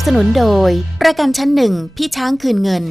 บสนุนโดย ประกันชั้นหนึ่งพี่ช้างคืนเงิน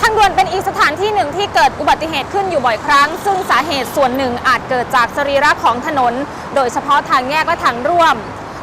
ทางด่วนเป็นอีกสถานที่หนึ่งที่เกิดอุบัติเหตุขึ้นอยู่บ่อยครั้ง ซึ่งสาเหตุส่วนหนึ่งอาจเกิดจากสรีระของถนน โดยเฉพาะทางแยกและทางร่วม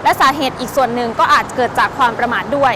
และสาเหตุอีกส่วนหนึ่งก็อาจเกิดจากความประมาทด้วย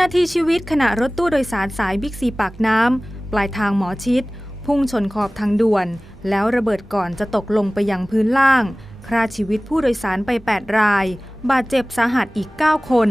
นาทีชีวิตขณะรถตู้โดยสารสายบิ๊กซีปากน้ำ ปลายทางหมอชิด พุ่งชนขอบทางด่วน แล้วระเบิดก่อนจะตกลงไปยังพื้นล่างฆ่าชีวิตผู้โดยสารไป 8 ราย บาดเจ็บสาหัสอีก 9 คน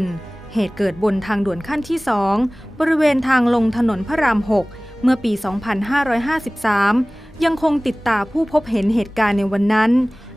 เหตุเกิดบนทางด่วนขั้นที่ 2 บริเวณทางลงถนนพระราม 6 เมื่อปี 2553 ยังคงติดตาผู้พบเห็นเหตุการณ์ในวันนั้น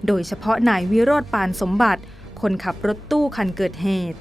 โดยเฉพาะนายวิโรธปานสมบัติ คนขับรถตู้คันเกิดเหตุ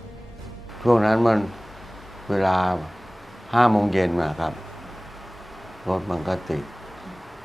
ช่วงนั้นมัน เวลาห้าโมงเย็นมาครับ รถมันก็ติด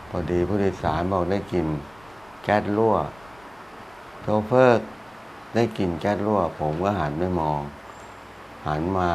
พอดีผู้โดยสารบอกได้กลิ่นแก๊สรั่วโชเฟอร์ได้กลิ่นแก๊สรั่ว ผมก็หันไปมอง หันมา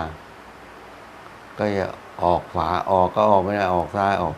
ก็จะออกฝาออกก็ออกไม่ได้ออกซ้ายออก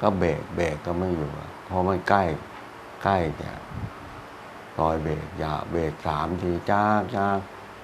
ก็เบรกเบรกก็ไม่อยู่เพราะมันใกล้ใกล้จะรอยเบรกอย่าเบรกสามทีจ้าจ้า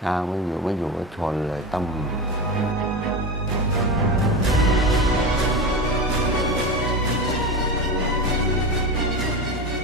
จ้างไม่อยู่ไม่อยู่ก็ชนเลยตั้ม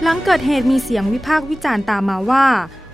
หลังเกิดเหตุมีเสียงวิพากษ์วิจารณ์ตามมาว่า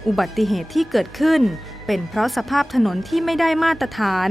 อุบัติเหตุที่เกิดขึ้น เป็นเพราะสภาพถนนที่ไม่ได้มาตรฐาน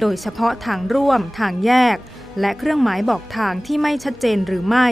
โดยเฉพาะทางร่วมทางแยก และเครื่องหมายบอกทางที่ไม่ชัดเจนหรือไม่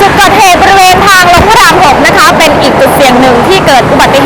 จุดเกิดเหตุบริเวณทางลงพระราม6นะคะ เป็นอีกจุดเสี่ยงหนึ่งที่เกิดอุบัติเห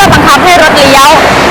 พื่อบังคับให้รถเลี้ยว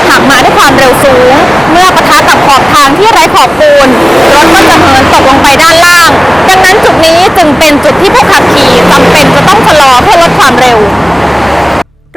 หากมาด้วยความเร็วสูง เมื่อปะทะกับขอบทางที่ไร้ขอบปูน รถก็จะเหินตกลงไปด้านล่าง ดังนั้นจุดนี้จึงเป็นจุดที่ผู้ขับขี่จำเป็นจะต้องชะลอเพื่อลดความเร็ว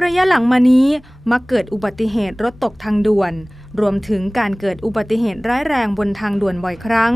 ระยะหลังมานี้มักเกิดอุบัติเหตุรถตกทางด่วน รวมถึงการเกิดอุบัติเหตุร้ายแรงบนทางด่วนบ่อยครั้ง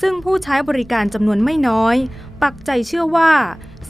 ซึ่งผู้ใช้บริการจำนวนไม่น้อย ปักใจเชื่อว่า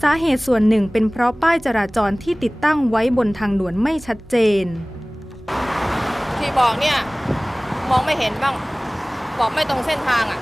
สาเหตุส่วนหนึ่งเป็นเพราะป้ายจราจรที่ติดตั้งไว้บนทางด่วนไม่ชัดเจน ที่บอกเนี่ยมองไม่เห็นบ้าง บอกไม่ตรงเส้นทางอะ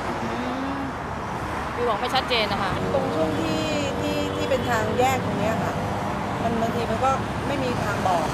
คือบอกไม่ชัดเจนนะคะตรงช่วงที่ที่ที่เป็นทางแยกตรงเนี้ยค่ะ มันบางทีมันก็ไม่มีทางบอก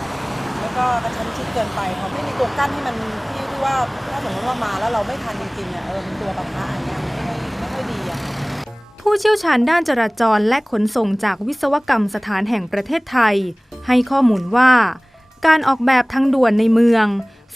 แล้วก็กระชั้นชิดเกินไปพอไม่มีตัวกั้นให้มันที่ที่ว่าถ้าสมมติว่ามาแล้วเราไม่ทันจริงๆอะเออมันตัวปะทะอย่างเงี้ยมันไม่ค่อยไม่ค่ อยดีอะผู้เชี่ยวชาญด้านจราจรและขนส่งจากวิศวกรรมสถานแห่งประเทศไทย ให้ข้อมูลว่า การออกแบบทางด่วนในเมือง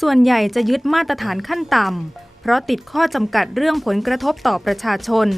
ส่วนใหญ่จะยึดมาตรฐานขั้นต่ำเพราะติดข้อจำกัดเรื่องผลกระทบต่อประชาชน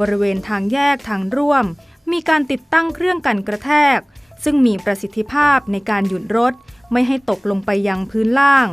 บริเวณทางแยกทางร่วม มีการติดตั้งเครื่องกันกระแทก ซึ่งมีประสิทธิภาพในการหยุดรถ ไม่ให้ตกลงไปยังพื้นล่าง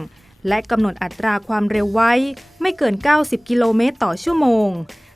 และกำหนดอัตราความเร็วไว้ ไม่เกิน 90 กิโลเมตรต่อชั่วโมง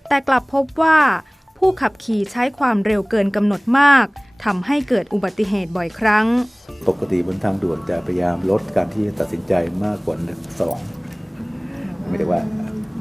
แต่กลับพบว่าผู้ขับขี่ใช้ความเร็วเกินกำหนดมากทำให้เกิดอุบัติเหตุบ่อยครั้ง ปกติบนทางด่วนจะพยายามลดการที่จะตัดสินใจมากกว่าหนึ่งสองไม่ได้ว่า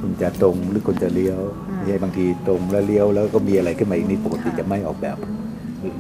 คุณจะตรงหรือคุณจะเลี้ยวไม่ใช่บางทีตรงแล้วเลี้ยวแล้วก็มีอะไรขึ้นมาอีกนิดปกติจะไม่ออกแบบ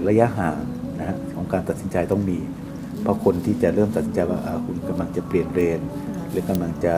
ระยะห่างนะฮะของการตัดสินใจต้องมี เพราะคนที่จะเริ่มตัดสินใจว่าคุณกำลังจะเปลี่ยนเลนหรือกำลังจะ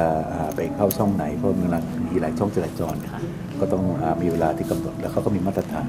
ไปเข้าช่องไหนเพราะมันมีหลายช่องจราจร ก็ต้องอมีเวลาที่กำหนดแล้วเขาก็มีมาตรฐาน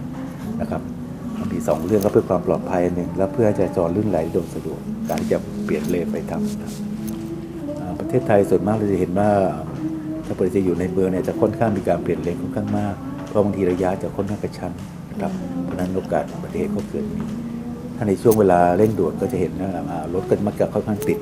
นะครับมีสองเรื่องก็เพื่อความปลอดภัยหนึ่งและเพื่อให้จราจรลื่นไหลโดยสะดวกการที่จะเปลี่ยนเลนไปทำนะครับประเทศไทยส่วนมากเราจะเห็นว่าถ้าปริจะอยู่ในเมืองเนี่ยจะค่อนข้างมีการเปลี่ยนเลนค่อนข้างมากเพราะบางทีระยะจะค่อนข้างกระชั้นนะครับเพราะนั้นโอกาสอุบัติเหตุก็เกิดมีถ้าในช่วงเวลาเร่งด่วนก็จะเห็นว่ารถก็มักจะค่อนข้างติด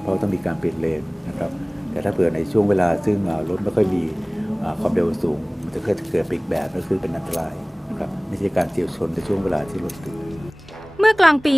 เพราะต้องมีการเปลี่ยนเลนนะครับแต่ถ้าเผื่อในช่วงเวลาซึ่งรถไม่ค่อยมี ความเร็วสูง มันจะเกิดเกิดปีกแบบก็คือเป็นอันตรายนะครับไม่ใช่การเฉียวชนในช่วงเวลาที่รถติดเมื่อกลางปี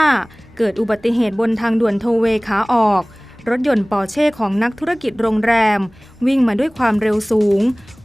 2555 เกิดอุบัติเหตุบนทางด่วนโทเวขาออก รถยนต์ปอร์เช่ของนักธุรกิจโรงแรม วิ่งมาด้วยความเร็วสูง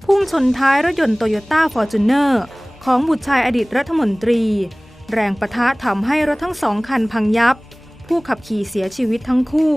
พุ่งชนท้ายรถยนต์โตโยต้าฟอร์จูเนอร์ของบุตรชายอดีตรัฐมนตรี แรงประทะทำให้รถทั้งสองคันพังยับ ผู้ขับขี่เสียชีวิตทั้งคู่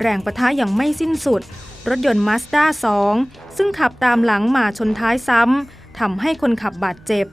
แรงประทะอยังไม่สิ้นสุด รถยนต์มาสด้า2ซึ่งขับตามหลังมาชนท้ายซ้ำทำให้คนขับบาดเจ็บ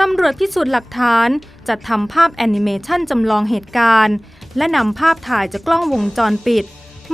ตำรวจพิสูจน์หลักฐานจัดทำภาพแอนิเมชันจำลองเหตุการณ์ และนำภาพถ่ายจากกล้องวงจรปิด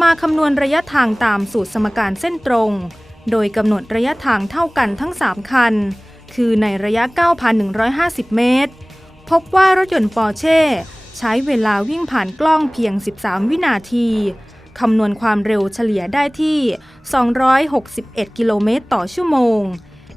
มาคำนวณระยะทางตามสูตรสมการเส้นตรง โดยกำหนดระยะทางเท่ากันทั้ง 3 คัน คือในระยะ 9,150 เมตร พบว่ารถยนต์ปอร์เช่ใช้เวลาวิ่งผ่านกล้องเพียง 13 วินาที คำนวณความเร็วเฉลี่ยได้ที่ 261 กิโลเมตรต่อชั่วโมง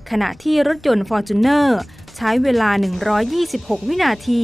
ขณะที่รถยนต์ Fortuner ใช้เวลา 126 วินาที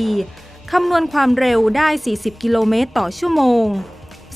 คำนวณความเร็วได้ 40 กิโลเมตรต่อชั่วโมง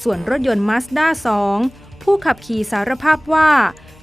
ส่วนรถยนต์ Mazda 2 ผู้ขับขี่สารภาพว่า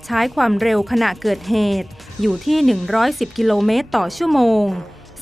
ใช้ความเร็วขณะเกิดเหตุ อยู่ที่ 110 กิโลเมตรต่อชั่วโมง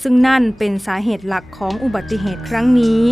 ซึ่งนั่นเป็นสาเหตุหลักของอุบัติเหตุครั้งนี้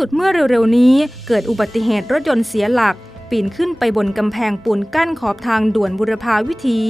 สุดเมื่อเร็วๆนี้เกิดอุบัติเหตุรถยนต์เสียหลัก ปีนขึ้นไปบนกำแพงปูนกั้นขอบทางด่วนบุรพาวิถี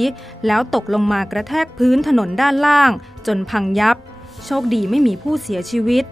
แล้วตกลงมากระแทกพื้นถนนด้านล่าง จนพังยับ โชคดีไม่มีผู้เสียชีวิต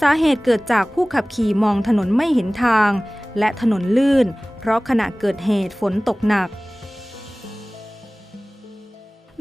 สาเหตุเกิดจากผู้ขับขี่มองถนนไม่เห็นทาง และถนนลื่น เพราะขณะเกิดเหตุฝนตกหนัก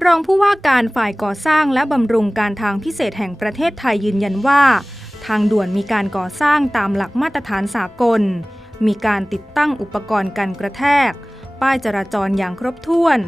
รองผู้ว่าการฝ่ายก่อสร้างและบำรุงการทางพิเศษแห่งประเทศไทยยืนยันว่า ทางด่วนมีการก่อสร้างตามหลักมาตรฐานสากล มีการติดตั้งอุปกรณ์กันกระแทก ป้ายจราจรอย่างครบถ้วน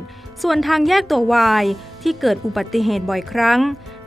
ส่วนทางแยกตัววายที่เกิดอุบัติเหตุบ่อยครั้ง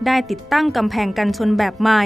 ได้ติดตั้งกำแพงกันชนแบบใหม่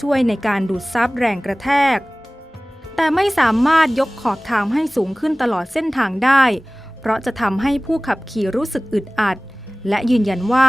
ช่วยในการดูดซับแรงกระแทก แต่ไม่สามารถยกขอบทางให้สูงขึ้นตลอดเส้นทางได้ เพราะจะทำให้ผู้ขับขี่รู้สึกอึดอัด และยืนยันว่า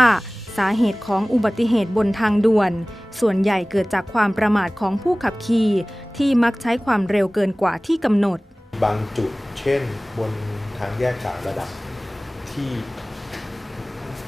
สาเหตุของอุบัติเหตุบนทางด่วน ส่วนใหญ่เกิดจากความประมาทของผู้ขับขี่ที่มักใช้ความเร็วเกินกว่าที่กำหนด บางจุดเช่น บนทางแยกต่างระดับที่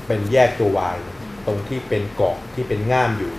เป็นแยกตัววายตรงที่เป็นเกาะที่เป็นง่ามอยู่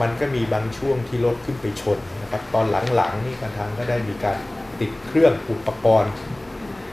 มันก็มีบางช่วงที่รถขึ้นไปชนนะครับตอนหลังๆนี่การทางก็ได้มีการติดเครื่องอุปกรณ์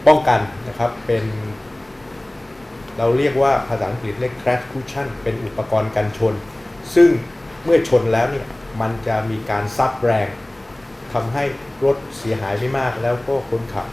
ป้องกันนะครับเป็น เราเรียกว่าภาษาอังกฤษเรียก crash cushion เป็นอุปกรณ์กันชน ซึ่งเมื่อชนแล้วเนี่ยมันจะมีการซับแรงทำให้รถเสียหายไม่มากแล้วก็คนขับ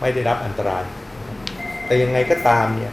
ไม่ได้รับอันตราย แต่ยังไงก็ตามเนี่ย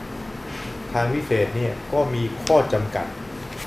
ทางพิเศษเนี่ยก็มีข้อจำกัด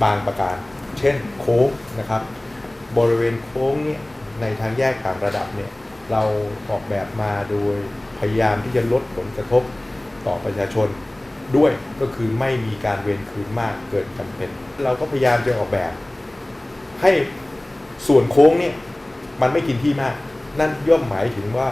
บางประการ เช่นโค้งนะครับ บริเวณโค้งเนี่ยในทางแยกต่างระดับเนี่ยเราออกแบบมาโดยพยายามที่จะลดผลกระทบต่อประชาชน ด้วยก็คือไม่มีการเวรคืนมากเกินจำเป็น เราก็พยายามจะออกแบบ ให้ส่วนโค้งเนี่ยมันไม่กินที่มาก นั่นย่อมหมายถึงว่า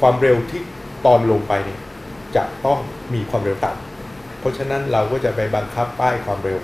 ความเร็วที่ตอนลงไปเนี่ยจะต้องมีความเร็วต่ำเพราะฉะนั้นเราก็จะไปบังคับป้ายความเร็ว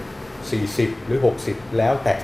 40 หรือ 60 แล้วแต่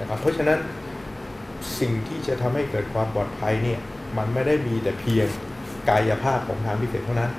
นะครับเพราะฉะนั้นสิ่งที่จะทำให้เกิดความปลอดภัยเนี่ยมันไม่ได้มีแต่เพียงกายภาพของทางพิเศษเท่านั้น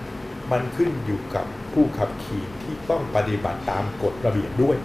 มันขึ้นอยู่กับผู้ขับขี่ที่ต้องปฏิบัติตามกฎระเบียบด้วย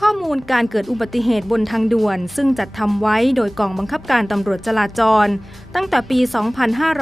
ข้อมูลการเกิดอุบัติเหตุบนทางด่วน ซึ่งจัดทำไว้โดยกองบังคับการตำรวจจราจร ตั้งแต่ปี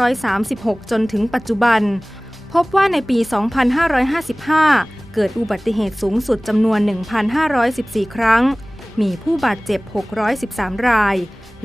2536 จนถึงปัจจุบัน พบว่าในปี 2555 เกิดอุบัติเหตุสูงสุดจำนวน 1,514 ครั้ง มีผู้บาดเจ็บ 613 ราย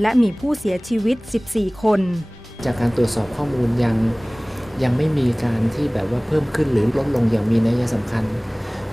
และมีผู้เสียชีวิต 14 คน จากการตรวจสอบข้อมูลยัง ยังไม่มีการที่แบบว่าเพิ่มขึ้นหรือลดลงอย่างมีนัยสำคัญ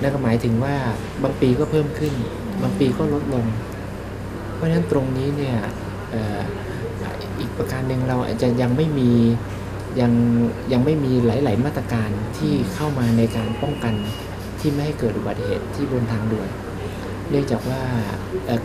นั่นก็หมายถึงว่าบางปีก็เพิ่มขึ้น บางปีก็ลดลง เพราะฉะนั้นตรงนี้เนี่ยอีกประการหนึ่งเราอาจจะยังไม่มียังยังไม่มีหลาย ๆ มาตรการที่เข้ามาในการป้องกันที่ไม่ให้เกิดอุบัติเหตุที่บนทางด่วน เนื่องจากว่า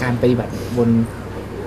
การปฏิบัติบน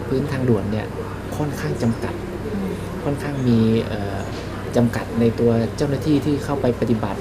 พื้นทางด่วนเนี่ยค่อนข้างจำกัด ค่อนข้างมี จำกัดในตัวเจ้าหน้าที่ที่เข้าไปปฏิบัติ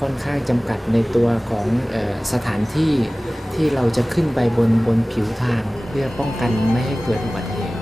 ค่อนข้างจำกัดในตัวของออสถานที่ที่เราจะขึ้นไปบนบนผิวทาง เพื่อป้องกันไม่ให้เกิดอุบัติเหตุ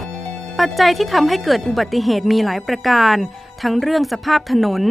ปัจจัยที่ทำให้เกิดอุบัติเหตุมีหลายประการ ทั้งเรื่องสภาพถนน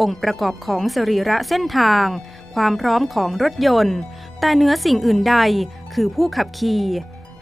องค์ประกอบของสรีระเส้นทาง ความพร้อมของรถยนต์ แต่เนื้อสิ่งอื่นใดคือผู้ขับขี่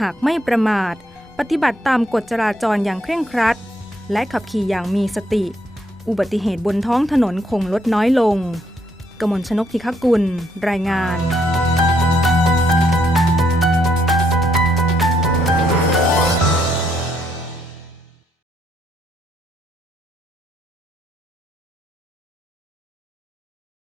หากไม่ประมาท ปฏิบัติตามกฎจราจรอย่างเคร่งครัด และขับขี่อย่างมีสติ อุบัติเหตุบนท้องถนนคงลดน้อยลง กมลชนกทิคกุล รายงาน